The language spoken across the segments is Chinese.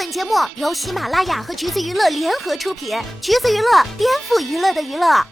本节目由喜马拉雅和橘子娱乐联合出品，橘子娱乐颠覆娱乐的娱乐。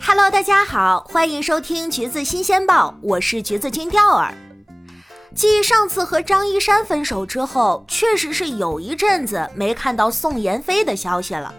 Hello，大家好，欢迎收听橘子新鲜报，我是橘子金钓儿。继上次和张一山分手之后，确实是有一阵子没看到宋妍霏的消息了。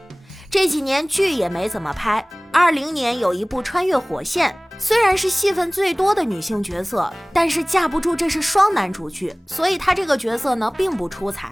这几年剧也没怎么拍。二零年有一部《穿越火线》，虽然是戏份最多的女性角色，但是架不住这是双男主剧，所以她这个角色呢并不出彩。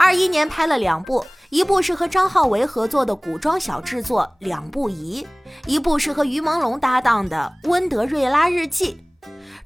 二一年拍了两部，一部是和张浩维合作的古装小制作《两不疑》，一部是和于朦胧搭档的《温德瑞拉日记》。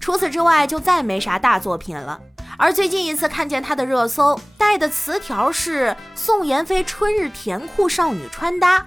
除此之外，就再没啥大作品了。而最近一次看见他的热搜带的词条是宋妍霏春日甜酷少女穿搭。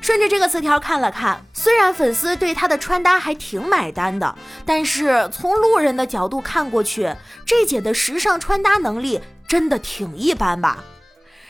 顺着这个词条看了看，虽然粉丝对她的穿搭还挺买单的，但是从路人的角度看过去，这姐的时尚穿搭能力真的挺一般吧。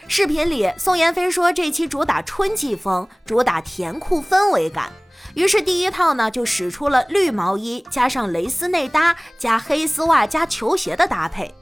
视频里，宋妍霏说这期主打春季风，主打甜酷氛围感。于是第一套呢，就使出了绿毛衣加上蕾丝内搭加黑丝袜加球鞋的搭配。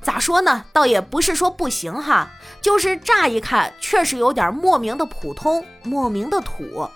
咋说呢？倒也不是说不行哈，就是乍一看确实有点莫名的普通，莫名的土。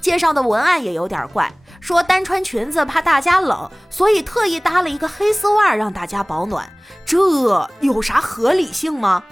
介绍的文案也有点怪，说单穿裙子怕大家冷，所以特意搭了一个黑丝袜让大家保暖。这有啥合理性吗？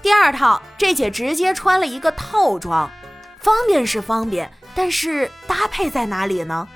第二套，这姐直接穿了一个套装，方便是方便。但是搭配在哪里呢？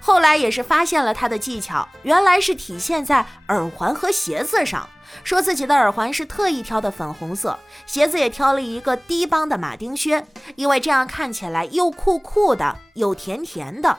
后来也是发现了她的技巧，原来是体现在耳环和鞋子上。说自己的耳环是特意挑的粉红色，鞋子也挑了一个低帮的马丁靴，因为这样看起来又酷酷的又甜甜的。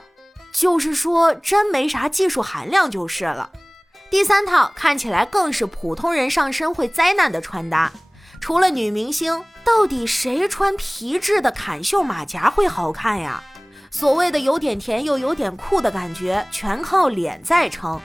就是说，真没啥技术含量就是了。第三套看起来更是普通人上身会灾难的穿搭。除了女明星，到底谁穿皮质的坎袖马甲会好看呀？所谓的有点甜又有点酷的感觉，全靠脸在撑。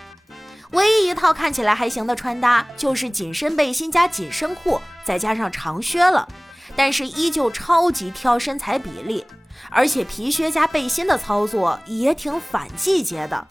唯一一套看起来还行的穿搭，就是紧身背心加紧身裤，再加上长靴了。但是依旧超级挑身材比例，而且皮靴加背心的操作也挺反季节的。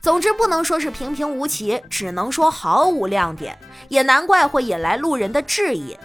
总之不能说是平平无奇，只能说毫无亮点，也难怪会引来路人的质疑。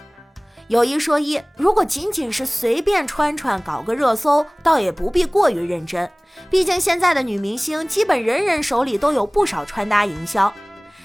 有一说一，如果仅仅是随便穿穿搞个热搜，倒也不必过于认真。毕竟现在的女明星基本人人手里都有不少穿搭营销。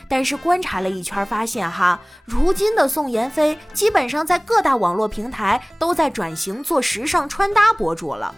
但是观察了一圈，发现哈，如今的宋妍霏基本上在各大网络平台都在转型做时尚穿搭博主了。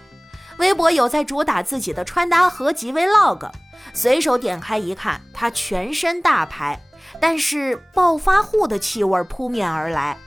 微博有在主打自己的穿搭合集 Vlog。随手点开一看，她全身大牌，但是暴发户的气味扑面而来。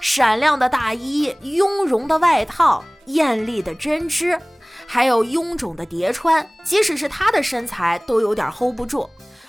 闪亮的大衣、雍容的外套、艳丽的针织，还有臃肿的叠穿，即使是她的身材都有点 hold 不住。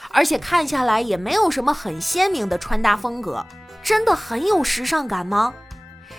而且看下来也没有什么很鲜明的穿搭风格，真的很有时尚感吗？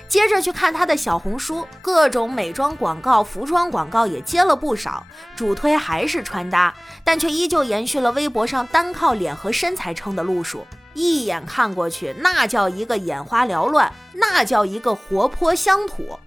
接着去看他的小红书，各种美妆广告、服装广告也接了不少，主推还是穿搭，但却依旧延续了微博上单靠脸和身材撑的路数。一眼看过去，那叫一个眼花缭乱，那叫一个活泼乡土。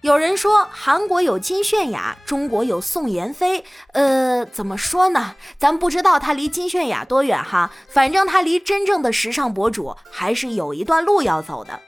有人说韩国有金泫雅，中国有宋妍霏，呃，怎么说呢？咱不知道她离金泫雅多远哈，反正她离真正的时尚博主还是有一段路要走的。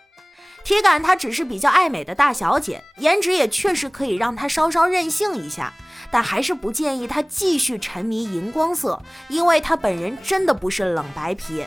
体感她只是比较爱美的大小姐，颜值也确实可以让她稍稍任性一下，但还是不建议她继续沉迷荧光色，因为她本人真的不是冷白皮。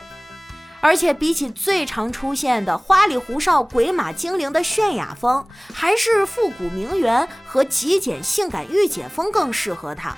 而且比起最常出现的花里胡哨、鬼马精灵的泫雅风，还是复古名媛和极简性感御姐风更适合她。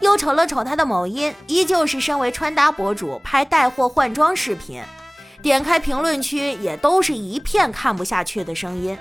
又瞅了瞅她的某音，依旧是身为穿搭博主拍带货换装视频。点开评论区，也都是一片看不下去的声音。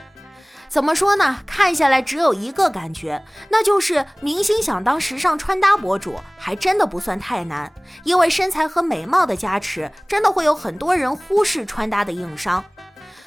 怎么说呢？看下来只有一个感觉，那就是明星想当时尚穿搭博主，还真的不算太难。因为身材和美貌的加持，真的会有很多人忽视穿搭的硬伤。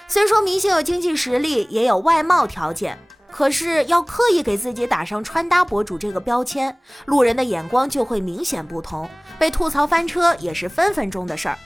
虽说明星有经济实力，也有外貌条件，可是要刻意给自己打上穿搭博主这个标签，路人的眼光就会明显不同，被吐槽翻车也是分分钟的事儿。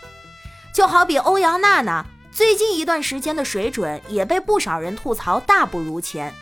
就好比欧阳娜娜，最近一段时间的水准也被不少人吐槽大不如前，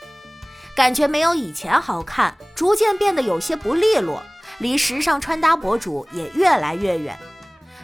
感觉没有以前好看，逐渐变得有些不利落，离时尚穿搭博主也越来越远。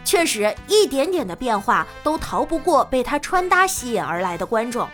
确实，一点点的变化都逃不过被他穿搭吸引而来的观众。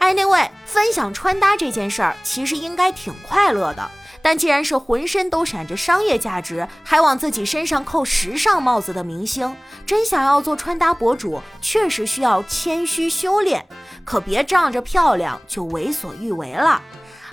Anyway，分享穿搭这件事儿其实应该挺快乐的，但既然是浑身都闪着商业价值，还往自己身上扣时尚帽子的明星，真想要做穿搭博主，确实需要谦虚修炼，可别仗着漂亮就为所欲为了。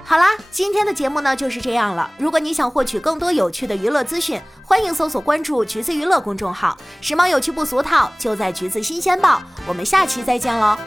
好啦，今天的节目呢就是这样了。如果你想获取更多有趣的娱乐资讯，欢迎搜索关注“橘子娱乐”公众号，时髦有趣不俗套，就在“橘子新鲜报”。我们下期再见喽。